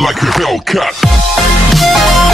Like a Hellcat.